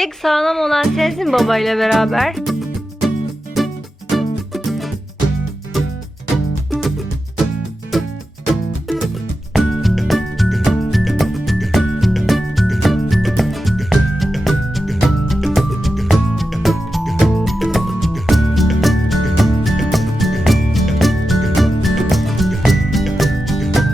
Tek sağlam olan sensin babayla beraber.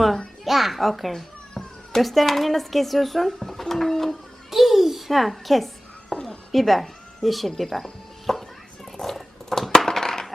Mı? Ya. Okey. Göster anne nasıl kesiyorsun? Ha kes. Biber. Yeşil biber.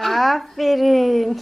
Aferin.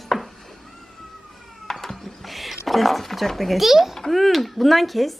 Plastik bıçakla kes. Hmm, bundan kes.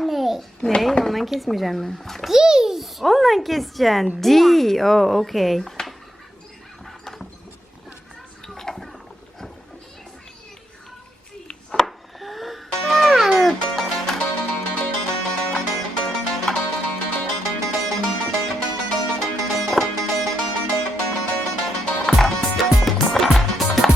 Ne? Ne? Ondan kesmeyeceğim mi? Diş. Ondan keseceksin. D. Oh, okay.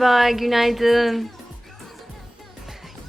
Merhaba, günaydın.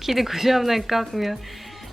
Kedi kucağımdan kalkmıyor.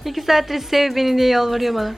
İki saattir sev beni diye yalvarıyor bana.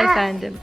Efendim.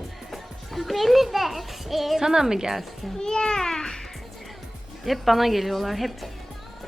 Beni de sev. Sana mı gelsin? Ya. Hep bana geliyorlar, hep.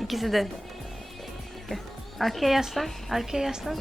İkisi de. Gel. Arkaya yaslan, arkaya yaslan.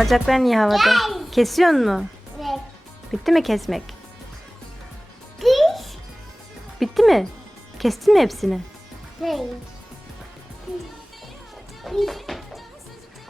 Bacaklar niye havada? Kesiyor mu? Evet. Bitti mi kesmek? Bitti mi? Kestin mi hepsini? Hayır.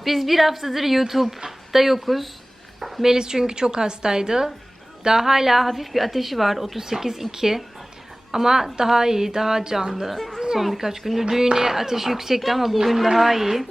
Biz bir haftadır YouTube'da yokuz. Melis çünkü çok hastaydı. Daha hala hafif bir ateşi var. 38.2. Ama daha iyi, daha canlı. Son birkaç gündür. Dün yine ateşi yüksekti ama bugün daha iyi.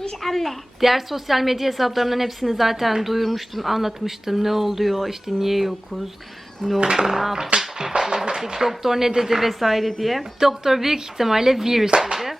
Diğer sosyal medya hesaplarımdan hepsini zaten duyurmuştum, anlatmıştım. Ne oluyor, işte niye yokuz, ne oldu, ne yaptık, gittik, doktor ne dedi vesaire diye. Doktor büyük ihtimalle virüs dedi.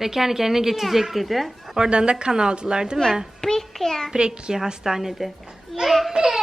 Ve kendi kendine geçecek dedi. Oradan da kan aldılar değil mi? Peki. Preki hastanede.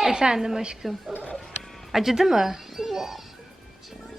Efendim aşkım. Acıdı mı?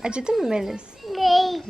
Acıdı mı Melis? Ne?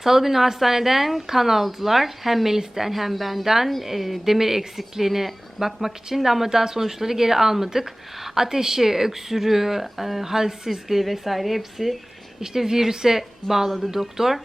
Salı günü hastaneden kan aldılar. Hem Melis'ten hem benden e, demir eksikliğine bakmak için de ama daha sonuçları geri almadık. Ateşi, öksürüğü, e, halsizliği vesaire hepsi işte virüse bağladı doktor.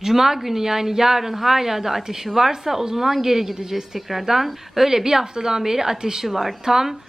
Cuma günü yani yarın hala da ateşi varsa o zaman geri gideceğiz tekrardan. Öyle bir haftadan beri ateşi var. Tam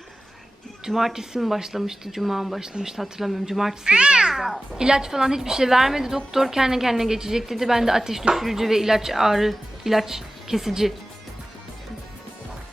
Cumartesi mi başlamıştı, cuma mı başlamıştı hatırlamıyorum. Cumartesi galiba. İlaç falan hiçbir şey vermedi doktor. Kendi kendine geçecek dedi. Ben de ateş düşürücü ve ilaç ağrı, ilaç kesici.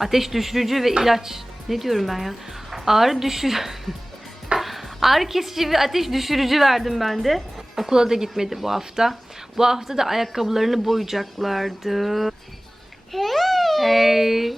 Ateş düşürücü ve ilaç. Ne diyorum ben ya? Ağrı düşür... ağrı kesici ve ateş düşürücü verdim ben de. Okula da gitmedi bu hafta. Bu hafta da ayakkabılarını boyayacaklardı. Hey. Hey.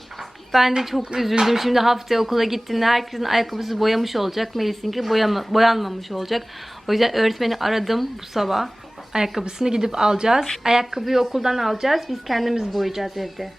Ben de çok üzüldüm. Şimdi haftaya okula gittiğinde herkesin ayakkabısı boyamış olacak. Melis'inki boyama, boyanmamış olacak. O yüzden öğretmeni aradım bu sabah. Ayakkabısını gidip alacağız. Ayakkabıyı okuldan alacağız. Biz kendimiz boyayacağız evde.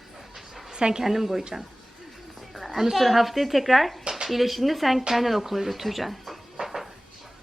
Sen kendin boyayacaksın. Ondan sonra haftaya tekrar iyileştiğinde sen kendin okula götüreceksin.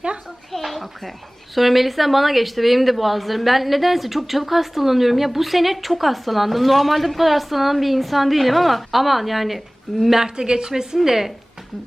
Ya? Okay. Okey. Sonra Melisa bana geçti. Benim de boğazlarım. Ben nedense çok çabuk hastalanıyorum. Ya bu sene çok hastalandım. Normalde bu kadar hastalanan bir insan değilim ama aman yani Mert'e geçmesin de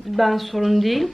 ben sorun değil.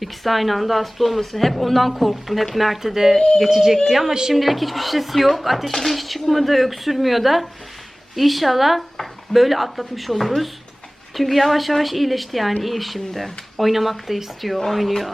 İkisi aynı anda hasta olmasın. Hep ondan korktum. Hep Mert'e de geçecek diye ama şimdilik hiçbir şeysi yok. Ateşi de hiç çıkmadı, öksürmüyor da. İnşallah böyle atlatmış oluruz. Çünkü yavaş yavaş iyileşti yani iyi şimdi. Oynamak da istiyor, oynuyor.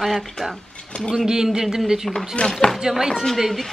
Ayakta. Bugün giyindirdim de çünkü bütün hafta pijama içindeydik.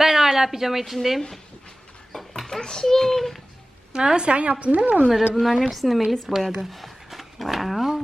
Ben hala pijama içindeyim. Ha, sen yaptın değil mi onları? Bunların hepsini Melis boyadı. Wow.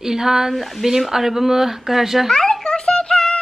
İlhan benim arabamı garaja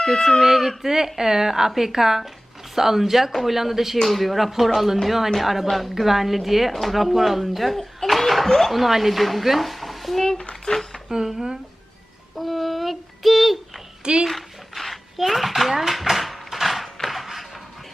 götürmeye gitti. Ee, APK'sı alınacak. Hollanda'da şey oluyor. Rapor alınıyor. Hani araba güvenli diye. O rapor alınacak. Onu hallediyor bugün. Hı hı. Di. Ya. Ya.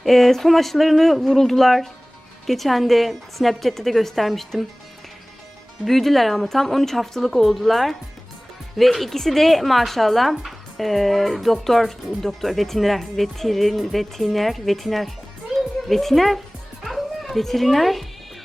Ee, son aşılarını vuruldular. Geçen de Snapchat'te de göstermiştim. Büyüdüler ama tam 13 haftalık oldular. Ve ikisi de maşallah e, doktor, doktor, veteriner, veterin, veteriner, veteriner, veteriner, veteriner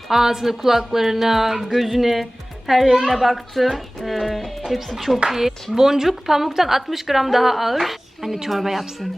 ağzına, kulaklarına, gözüne, her yerine baktı. E, hepsi çok iyi. Boncuk pamuktan 60 gram daha ağır. Anne çorba yapsın.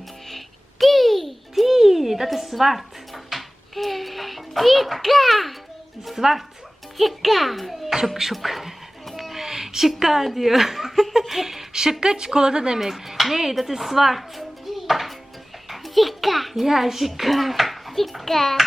Di. Di, dat is zwart. Chica. Zwart. Chica. Şok şok. Şıkka diyor. Şıkka çikolata demek. Ne? Dat is zwart. Chica. Ya şıkka. Chica.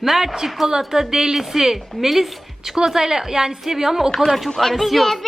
Mert çikolata delisi. Melis çikolatayla yani seviyor ama o kadar çok arası yok.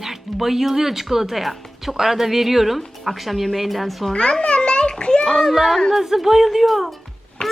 Mert bayılıyor çikolataya. Çok arada veriyorum akşam yemeğinden sonra. Anne ben kıyamam. Allah'ım nasıl bayılıyor.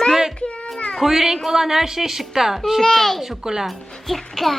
Böyle koyu renk olan her şey şıkka. Şıkka, Ne? şokola. Chica.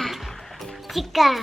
Chica.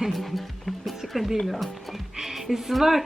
şıkka değil o. Smart.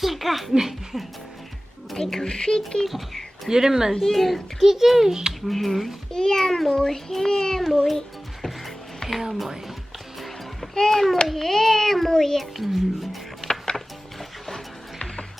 Chica. Peki fikir. Yerim ben sizi. Gidiyoruz. Hı hı. Yamo, yamo, Elmoy. yamo, yamo.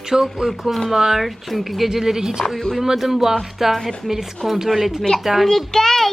Çok uykum var çünkü geceleri hiç uy- uyumadım bu hafta. Hep Melis kontrol etmekten.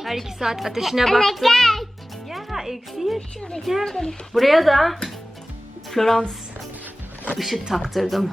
Her iki saat ateşine baktım. Ya eksiği. Buraya da Florence ışık taktırdım.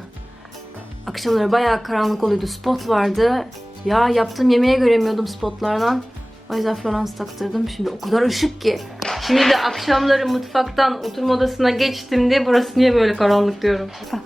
Akşamları bayağı karanlık oluyordu. Spot vardı. Ya yaptığım yemeğe göremiyordum spotlardan. O yüzden Florence taktırdım. Şimdi o kadar ışık ki. Şimdi de akşamları mutfaktan oturma odasına geçtiğimde burası niye böyle karanlık diyorum.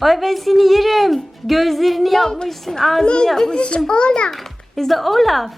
Ay ben seni yerim. Gözlerini yapmışsın, ağzını yapmışsın. Ola. Is the Olaf.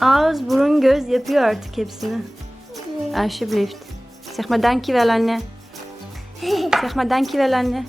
Ağız, burun, göz yapıyor artık hepsini. Alsjeblieft. Zeg maar dankjewel anne. Zeg maar dankjewel anne.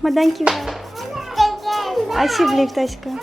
Dankjewel. Alsjeblieft aşkım.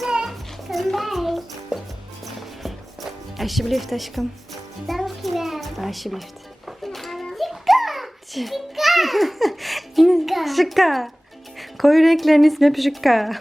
Alsjeblieft aşkım. Alsjeblieft. Chica. Chica. Şıkka. Koyu renklerin ismi şıkka.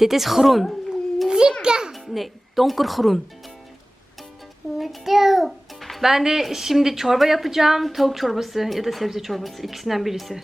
Dit is groen. Chica. Nee, donkergroen. Mutlu. Ben de şimdi çorba yapacağım. Tavuk çorbası ya da sebze çorbası. ikisinden birisi.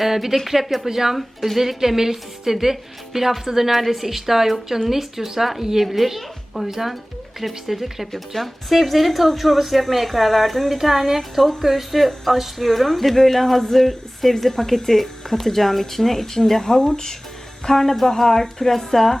Ee, bir de krep yapacağım. Özellikle Melis istedi. Bir haftadır neredeyse iştahı yok. Canı ne istiyorsa yiyebilir. O yüzden krep istedi. Krep yapacağım. Sebzeli tavuk çorbası yapmaya karar verdim. Bir tane tavuk göğsü haşlıyorum. Bir de böyle hazır sebze paketi katacağım içine. İçinde havuç, karnabahar, pırasa,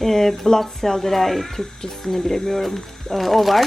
e, Blatselderij Türkçesini bilemiyorum. E, o var.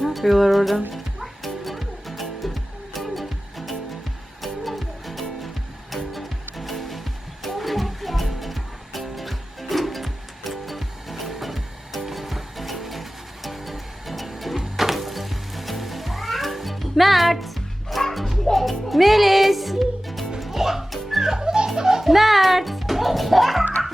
Ne yapıyorlar orada?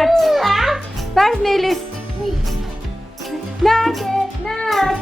Mert? Where's Melis? Nerede? Mert.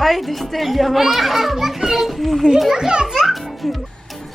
Ay düştü yavaş.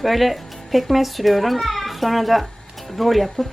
Böyle pekmez sürüyorum. Sonra da rol yapıp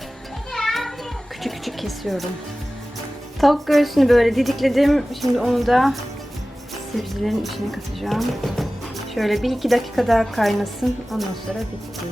küçük küçük kesiyorum. Tavuk göğsünü böyle didikledim. Şimdi onu da sebzelerin içine katacağım. Şöyle bir iki dakika daha kaynasın. Ondan sonra bitti.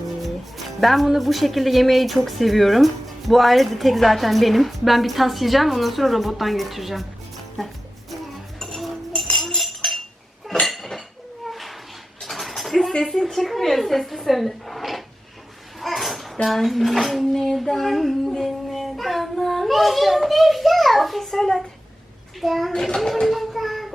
Ben bunu bu şekilde yemeyi çok seviyorum. Bu ailede tek zaten benim. Ben bir tas yiyeceğim. Ondan sonra robottan götüreceğim. Heh. Kız sesin çıkmıyor. Sesli söyle. Dandini dandini danana. Okey söyle hadi.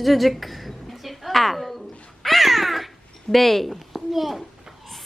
Sıcacık. A. B.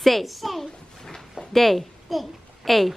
C. D. A.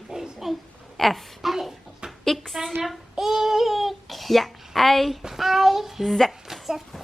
F. X. Ya. I. Z.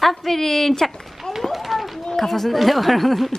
Aferin. Çak. Kafasında ne var onun?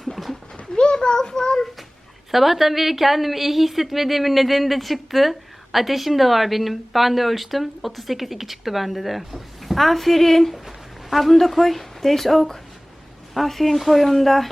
Sabahtan beri kendimi iyi hissetmediğimin nedeni de çıktı. Ateşim de var benim. Ben de ölçtüm. 38,2 çıktı bende de. Aferin. Aa, bunu da koy. Değiş ok. Aferin koy onu da.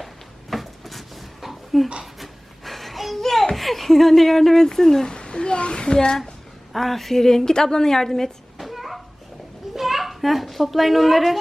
Anne yardım etsene. Ya. Aferin. Git ablana yardım et. Heh, toplayın onları.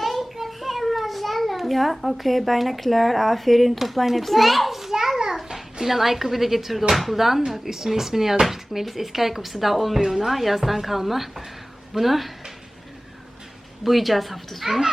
Ya okey. Binocular. Aferin. Toplayın hepsini. İlan ayakkabı da getirdi okuldan. Bak üstüne ismini yazmıştık Melis. Eski ayakkabısı daha olmuyor ona. Yazdan kalma. Bunu boyayacağız hafta sonu.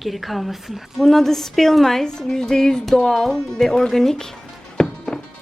Geri kalmasın. Bunun adı Spillmice. %100 doğal ve organik.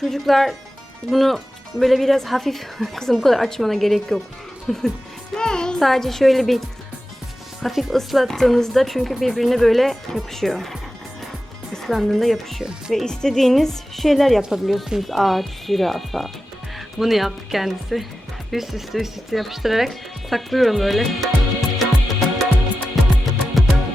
Çocuklar bunu böyle biraz hafif... Kızım bu kadar açmana gerek yok. Sadece şöyle bir hafif ıslattığınızda çünkü birbirine böyle yapışıyor. Islandığında yapışıyor. Ve istediğiniz şeyler yapabiliyorsunuz. Ağaç, zürafa. Bunu yaptı kendisi. Üst üste üst üste yapıştırarak saklıyorum öyle.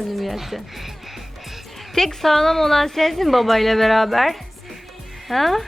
Mi yapacaksın? Tek sağlam olan sensin babayla beraber. Ha?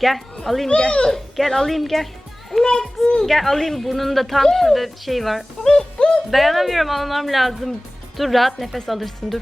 Gel alayım gel. Gel alayım gel. Gel alayım burnunda tam şurada şey var. Dayanamıyorum almam lazım. Dur rahat nefes alırsın dur.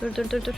Dur dur dur dur.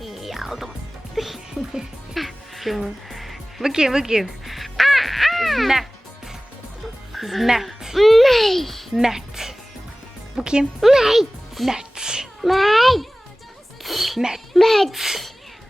İyi aldım. Bakayım. Bakayım bakayım. Mert. Mert. Mert. Bu kim? Mert.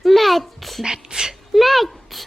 Mert. Mert.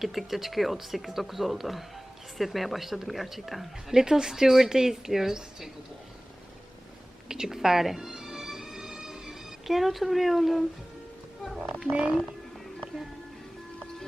Gittikçe çıkıyor 38-9 oldu. Hissetmeye başladım gerçekten. Little Steward'ı izliyoruz. Küçük fare. Gel otur buraya oğlum. Ne? Gel.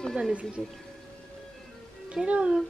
Buradan izleyecek. Gel oğlum.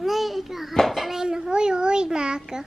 Nee, ik ga alleen hoi hoi maken.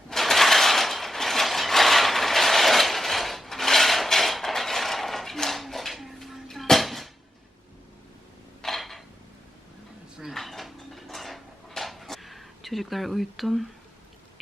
Çocukları uyuttum.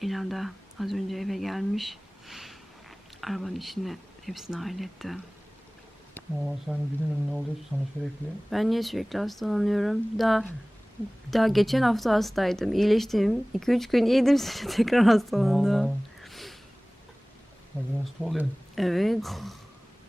İlan da az önce eve gelmiş. Arabanın işini hepsini halletti. Ama sen bilmiyorum ne oluyor sana sürekli. Ben niye sürekli hastalanıyorum? Daha daha geçen hafta hastaydım. İyileştim. 2-3 gün iyiydim sonra tekrar hastalandım. Hadi hasta oluyorsun. Evet.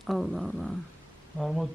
Allah Allah. Armut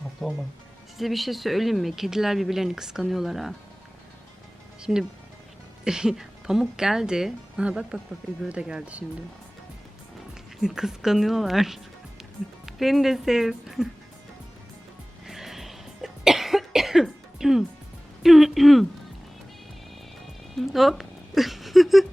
hasta olma. Size bir şey söyleyeyim mi? Kediler birbirlerini kıskanıyorlar ha. Şimdi Pamuk geldi. Aha bak bak bak öbürü de geldi şimdi. Kıskanıyorlar. Beni de sev. Hop.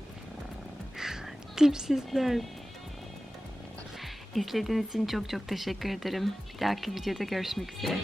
Tipsizler. İzlediğiniz için çok çok teşekkür ederim. Bir dahaki videoda görüşmek üzere.